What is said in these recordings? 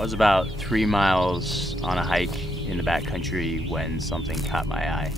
I was about three miles on a hike in the backcountry when something caught my eye.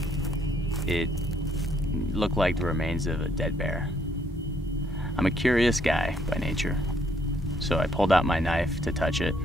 It looked like the remains of a dead bear. I'm a curious guy by nature, so I pulled out my knife to touch it.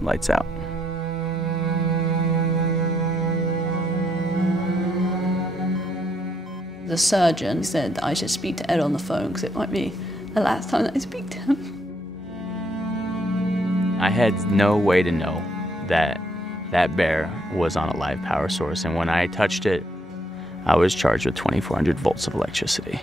Lights out. The surgeon said that I should speak to Ed on the phone because it might be the last time that I speak to him. I had no way to know that that bear was on a live power source, and when I touched it, I was charged with 2,400 volts of electricity.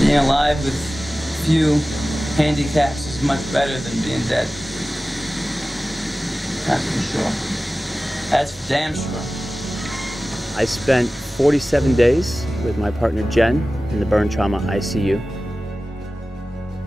Being alive with few handicaps is much better than being dead. That's for sure. That's for damn sure. I spent 47 days with my partner Jen in the burn trauma ICU.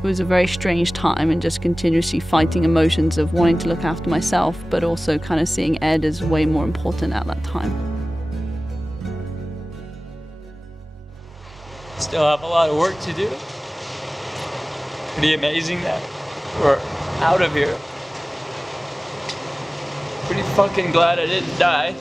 It was a very strange time and just continuously fighting emotions of wanting to look after myself, but also kind of seeing Ed as way more important at that time. Still have a lot of work to do. Pretty amazing that we're out of here. Pretty fucking glad I didn't die.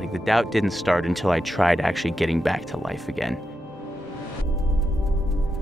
Like the doubt didn't start until I tried actually getting back to life again.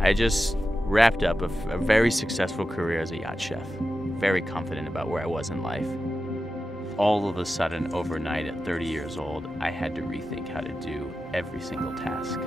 I just wrapped up a, a very successful career as a yacht chef, very confident about where I was in life. All of a sudden, overnight at 30 years old, I had to rethink how to do every single task.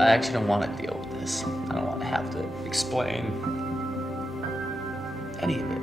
I actually don't want to deal with this. I don't want to have to explain any of it.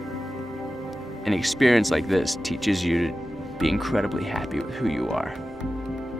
An experience like this teaches you to be incredibly happy with who you are,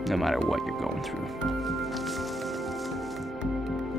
no matter what you're going through.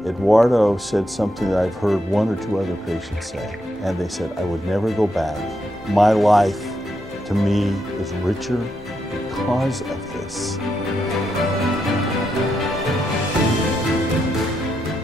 Eduardo said something that I've heard one or two other patients say, and they said, I would never go back. My life, to me, is richer because of this.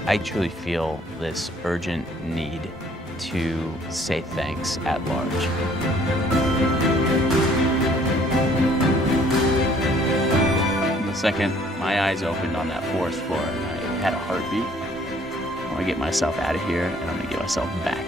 I truly feel this urgent need to say thanks at large. Second my eyes opened on that forest floor and I had a heartbeat, I want to get myself out of here and I'm going to get myself back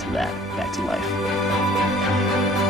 to that, back to life.